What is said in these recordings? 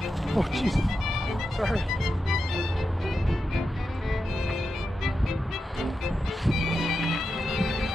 Oh, jeez. Sorry.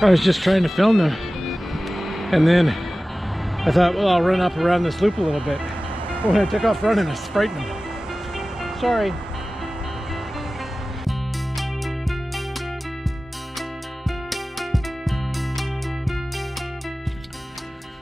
I was just trying to film them. And then I thought, well, I'll run up around this loop a little bit. When I took off running, I frightened them. Sorry.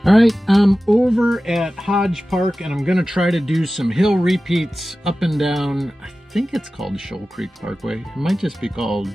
All right, I'm over at Hodge Park and I'm gonna try to do some hill repeats up and down. I think it's called Shoal Creek Parkway. It might just be called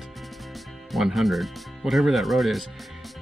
100, whatever that road is.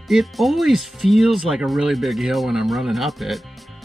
It always feels like a really big hill when I'm running up it.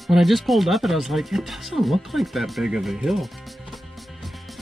When I just pulled up it, I was like, it doesn't look like that big of a hill.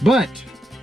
But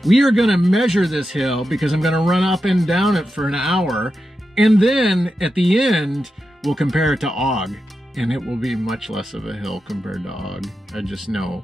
we are gonna measure this hill because I'm gonna run up and down it for an hour. And then at the end, we'll compare it to Og and it will be much less of a hill compared to Og. I just know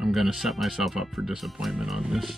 I'm gonna set myself up for disappointment on this.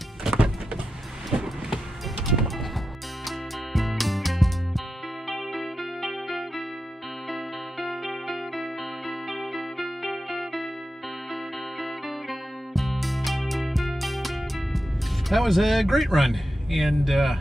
That was a great run and uh,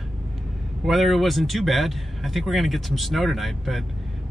weather wasn't too bad. I think we're gonna get some snow tonight, but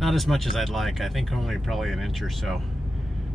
not as much as I'd like. I think only probably an inch or so.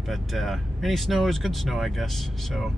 But uh, any snow is good snow, I guess. So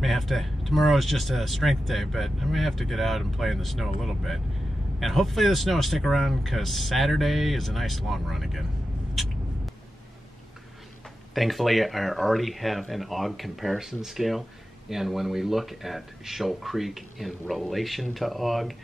may have to, tomorrow is just a strength day, but I may have to get out and play in the snow a little bit. And hopefully the snow will stick around because Saturday is a nice long run again. Thankfully, I already have an Og comparison scale. And when we look at Shoal Creek in relation to Og,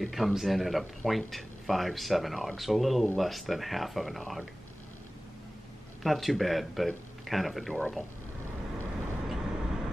it comes in at a point Five seven og, so a little less than half of an og. Not too bad, but kind of adorable.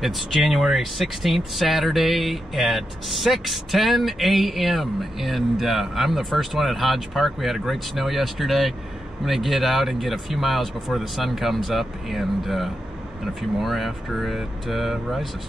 It's January 16th, Saturday at 6.10 a.m. And uh, I'm the first one at Hodge Park. We had a great snow yesterday. I'm gonna get out and get a few miles before the sun comes up and, uh, and a few more after it uh, rises.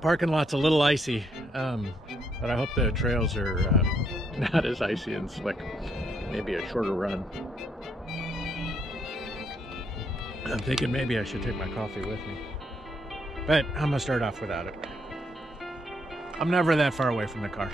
Parking lot's a little icy, um, but I hope the trails are uh, not as icy and slick. Maybe a shorter run. I'm thinking maybe I should take my coffee with me. But I'm gonna start off without it. I'm never that far away from the car.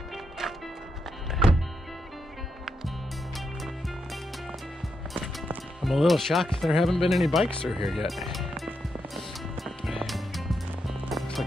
I'm a little shocked there haven't been any bikes through here yet.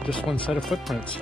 Just one set of footprints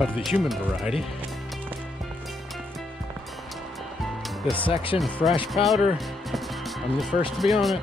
of the human variety. This section, fresh powder. I'm the first to be on it.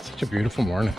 Such a beautiful morning.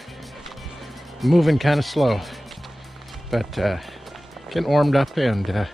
Moving kind of slow, but uh, getting warmed up and uh,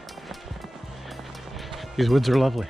these woods are lovely.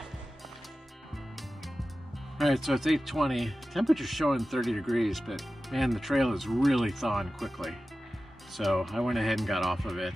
All right, so it's 8.20. Temperature's showing 30 degrees, but man, the trail is really thawing quickly. So I went ahead and got off of it.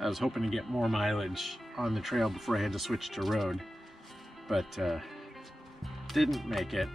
I was hoping to get more mileage on the trail before I had to switch to road, but uh, didn't make it.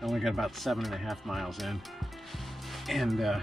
I only got about seven and a half miles in. And uh,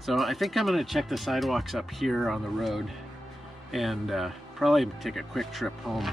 so I think I'm gonna check the sidewalks up here on the road and uh, probably take a quick trip home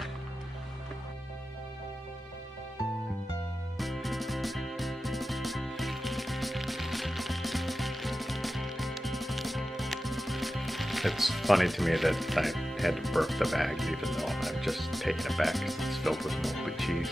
It's funny to me that I had to burp the bag even though I'm just taking it back because it's filled with with cheese.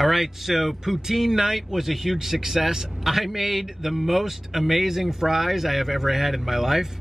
All right, so poutine night was a huge success. I made the most amazing fries I have ever had in my life.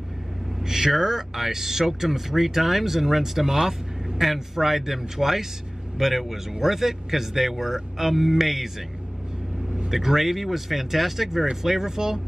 Sure, I soaked them three times and rinsed them off and fried them twice, but it was worth it because they were amazing. The gravy was fantastic, very flavorful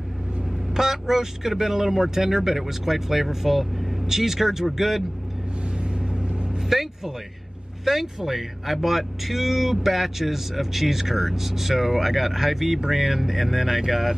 pot roast could have been a little more tender, but it was quite flavorful. Cheese curds were good. Thankfully, thankfully, I bought two batches of cheese curds. So I got Hy-Vee brand and then I got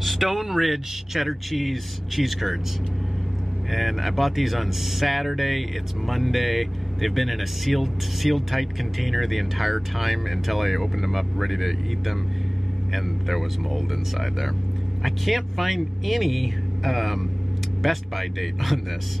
Stone Ridge cheddar cheese cheese curds. And I bought these on Saturday. It's Monday. They've been in a sealed, sealed tight container the entire time until I opened them up ready to eat them. And there was mold inside there. I can't find any um, Best By date on this.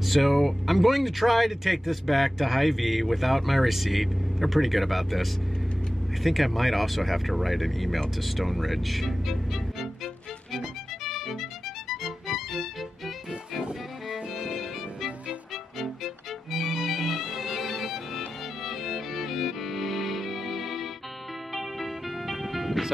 So I'm going to try to take this back to Hy-Vee without my receipt. They're pretty good about this. I think I might also have to write an email to Stone Ridge.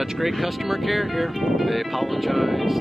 Such great customer care here. They apologized.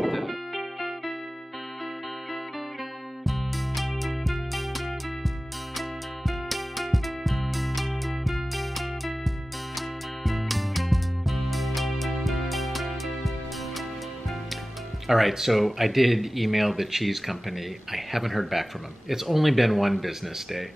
All right, so I did email the cheese company. I haven't heard back from them. It's only been one business day.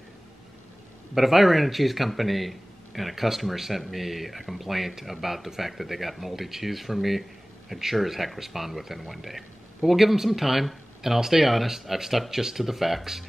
But if I ran a cheese company and a customer sent me a complaint about the fact that they got moldy cheese from me, I'd sure as heck respond within one day. But we'll give them some time, and I'll stay honest. I've stuck just to the facts.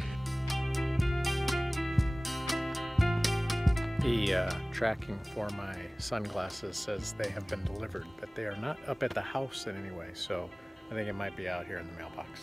The uh, tracking for my sunglasses says they have been delivered, but they are not up at the house in any way, so I think it might be out here in the mailbox.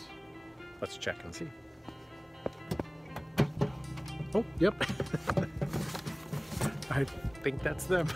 Let's check and see. Oh, yep. I think that's them.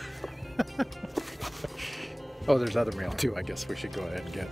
oh, there's other mail too. I guess we should go ahead and get.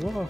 Whoa.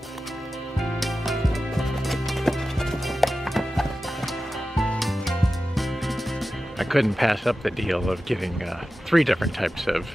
I couldn't pass up the deal of getting uh, three different types of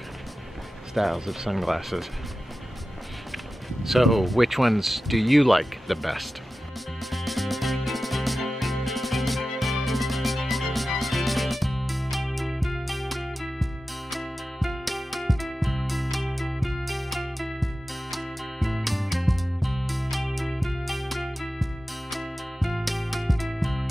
styles of sunglasses. So which ones do you like the best?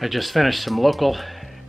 I just finished some local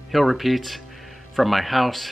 hill repeats from my house.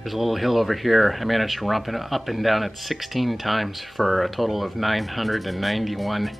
There's a little hill over here. I managed to rump it up and down it 16 times for a total of 991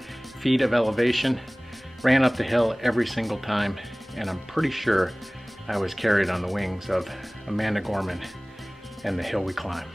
feet of elevation. Ran up the hill every single time and I'm pretty sure I was carried on the wings of Amanda Gorman and the hill we climb.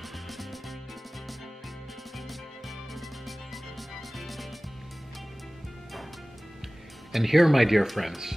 And here, my dear friends,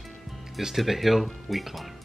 is to the hill we climb.